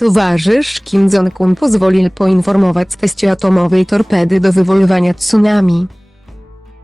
Towarzysz Kim Jong-un pozwolił poinformować teście atomowej torpedy do wywoływania tsunami.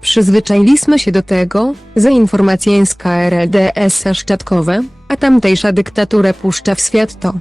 Przyzwyczailiśmy się do tego, że informacje z KRLDS są szczotkowe, a tamtejsza dyktatura puszcza w świat to,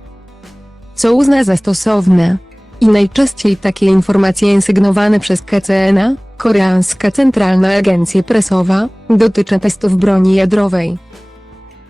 co uzna za stosowne. I najczęściej takie informacje sygnowane przez KCNA, Koreańska Centralna Agencja Prasowa, dotyczą testów broni jądrowej.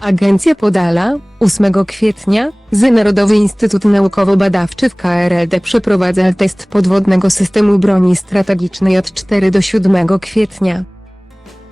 Agencja podala, 8 kwietnia, że Narodowy Instytut Naukowo-Badawczy w KRLD przeprowadza test podwodnego systemu broni strategicznej od 4 do 7 kwietnia.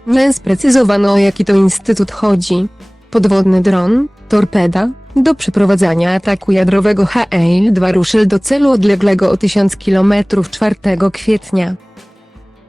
Nie sprecyzowano o jaki to instytut chodzi. Podwodny dron, torpeda, do przeprowadzania ataku jądrowego HL-2 ruszył do celu odległego o 1000 km 4 kwietnia.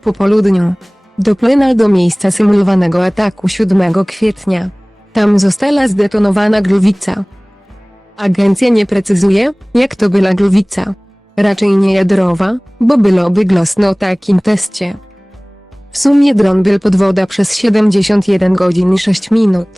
Po południu dopłynął do miejsca symulowanego ataku 7 kwietnia. Tam została zdetonowana głowica. Agencja nie precyzuje, jak to była głowica. Raczej nie jądrowa, bo byłoby glosno o takim teście. W sumie dron był pod woda przez 71 godzin i 6 minut.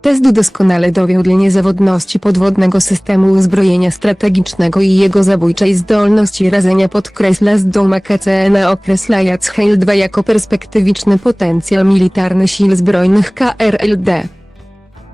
Test doskonale dowiódł niezawodności podwodnego systemu uzbrojenia strategicznego i jego zabójczej zdolności rażenia podkreśla z doma KCN określając HEL-2 jako perspektywiczny potencjał militarny sił zbrojnych KRLD.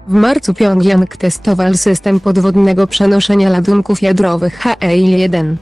W marcu Pjongjang testował system podwodnego przenoszenia ładunków jądrowych HEL-1.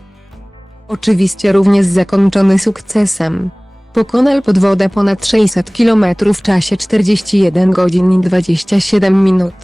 Oczywiście również zakończony sukcesem. Pokonał pod wodę ponad 600 km w czasie 41 godzin i 27 minut.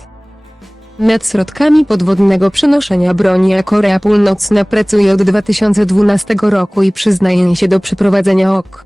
Nad środkami podwodnego przenoszenia broni a Korea Północna pracuje od 2012 roku i przyznaje się do przeprowadzenia OK.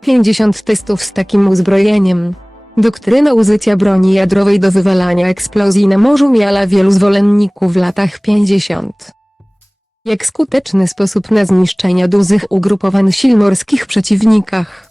50 testów z takim uzbrojeniem. Doktryna użycia broni jądrowej do wywalania eksplozji na morzu miała wielu zwolenników w latach 50. Jak skuteczny sposób na zniszczenie dużych ugrupowań sił morskich przeciwnikach.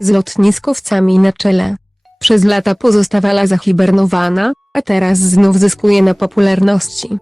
Z lotniskowcami na czele. Przez lata pozostawała zahibernowana, a teraz znów zyskuje na popularności.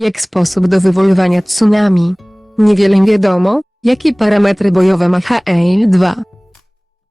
Jak sposób do wywoływania tsunami. Niewiele wiadomo, jakie parametry bojowe ma HL-2.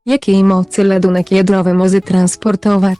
Jakiej mocy ładunek jądrowy może transportować.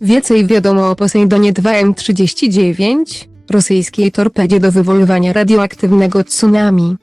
Więcej wiadomo o Posejdonie 2M39, rosyjskiej torpedzie do wywoływania radioaktywnego tsunami.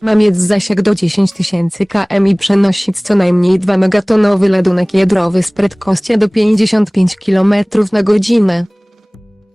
Ma mieć zasięg do 10 tysięcy km i przenosić co najmniej 2 megatonowy ładunek jądrowy z prędkością do 55 km na godzinę.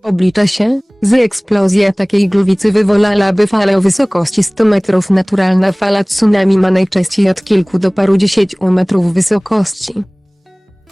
Oblicza się, że eksplozja takiej głowicy wywołałaby falę o wysokości 100 metrów. Naturalna fala tsunami ma najczęściej od kilku do paru dziesięciu metrów wysokości.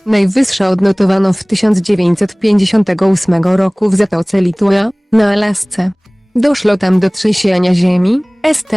Najwyższa odnotowano w 1958 roku w Zatoce Litua, na Alasce. Doszło tam do trzęsienia ziemi, ST.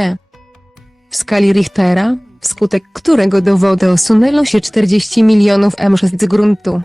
W skali Richtera, wskutek którego do wody osunęło się 40 milionów m6 z gruntu.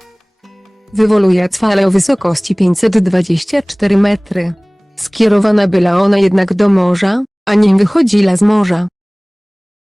Wywoluje falę o wysokości 524 metry. Skierowana była ona jednak do morza, a nie wychodziła z morza.